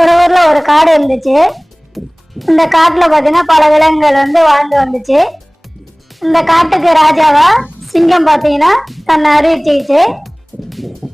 ஒரு ஊர்ல ஒரு காடு இருந்துச்சு. இந்த காட்டுல பாத்தீங்கன்னா பல விலங்குகள் வந்து வாழ்ந்து வந்துச்சு. இந்த காட்டுக்கு ராஜாவா சிங்கம் பாத்தீங்கன்னா தன்னை அறிவிச்சுக்கிச்சு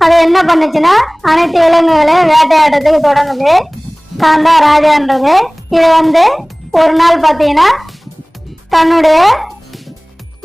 அது என்ன பண்ணுச்சுன்னா அனைத்து விலங்குகளையும் வேட்டையாடுறதுக்கு தொடங்குது. தான் தான் ராஜான்றது. இது வந்து ஒரு நாள் பாத்தீங்கன்னா தன்னுடைய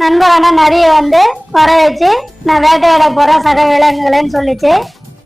நண்பரான நரியை வந்து வர வச்சு நான் வேட்டையாட போறேன் சக விலங்குகளைன்னு சொல்லிச்சு.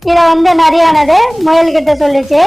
இதை வந்து நரியானது முயல்கிட்ட சொல்லிச்சு.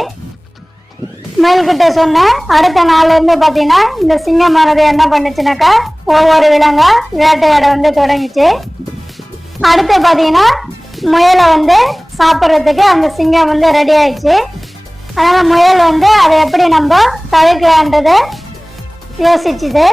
முயல்கிட்ட சொன்ன அடுத்த நாள்ல இருந்து பாத்தீங்கன்னா இந்த சிங்கமானது என்ன பண்ணுச்சுனாக்கா ஒவ்வொரு விலங்கா வேட்டையாட வந்து தொடங்கிச்சு. அடுத்து பாத்தீங்கன்னா முயலை வந்து சாப்பிட்றதுக்கு அந்த சிங்கம் வந்து ரெடி ஆயிடுச்சு. அதனால முயல் வந்து அதை எப்படி நம்ம தவிர்க்கலான்றதை யோசிச்சுது.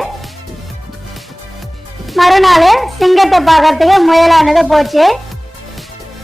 மறுநாள் சிங்கத்தை பார்க்கறதுக்கு முயலானது போச்சு.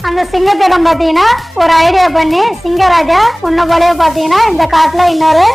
அந்த சிங்கத்திடம் பார்த்தீங்கன்னா ஒரு ஐடியா பண்ணி சிங்கராஜா உன்னை போலவே பார்த்தீங்கன்னா இந்த காட்டில் இன்னொரு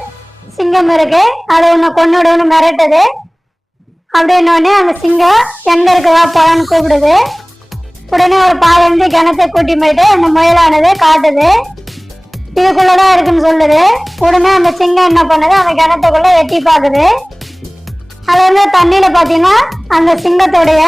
சிங்கம் இருக்கு. அதை உன்னை கொண்டுடுன்னு மிரட்டுது. அப்படின்னோடனே அந்த சிங்கம் எங்க இருக்குதா போலான்னு கூப்பிடுது. உடனே ஒரு பாலேருந்து கிணத்தை கூட்டி போயிட்டு அந்த முயலானது காட்டுது. இதுக்குள்ளதான் இருக்குன்னு சொல்லுது. உடனே அந்த சிங்கம் என்ன பண்ணுது? அந்த கிணத்துக்குள்ள எட்டி பார்க்குது. அது வந்து தண்ணியில பாத்தீங்கன்னா அந்த சிங்கத்துடைய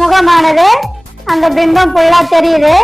முகமானது அந்த பிம்பம் ஃபுல்லா தெரியுது.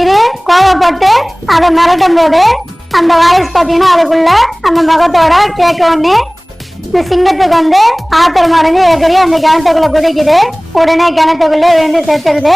இது கோவப்பட்டு அதை மிரட்டும் போது அந்த வாய்ஸ் பார்த்தீங்கன்னா அதுக்குள்ள அந்த முகத்தோட கேட்க உடனே இந்த சிங்கத்துக்கு வந்து ஆத்திரம் அடைஞ்சு எகிரி அந்த கிணத்துக்குள்ள குதிக்குது. உடனே கிணத்துக்குள்ளே விழுந்து செத்துருது.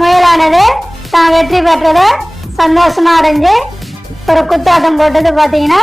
முயலானது தான் வெற்றி பெற்றதை சந்தோஷமா அடைஞ்சு ஒரு குத்தாட்டம் போட்டது பார்த்தீங்கன்னா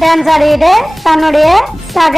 டான்ஸ் ஆடிக்கிட்டு தன்னுடைய சக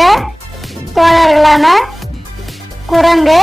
தோழர்களான குரங்கு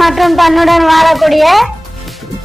மற்றும் தன்னுடன் வாழக்கூடிய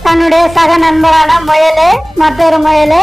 தன்னுடைய சக நண்பரான முயல் மற்றொரு முயல்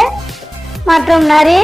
மற்றும் நரி.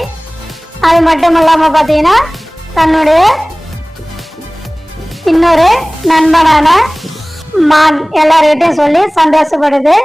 அது மட்டும் இல்லாம பார்த்தீங்கன்னா தன்னுடைய இன்னொரு நண்பனான மான். எல்லார்கிட்டையும் சொல்லி சந்தோஷப்படுது.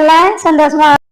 எல்லாம் சந்தோஷமா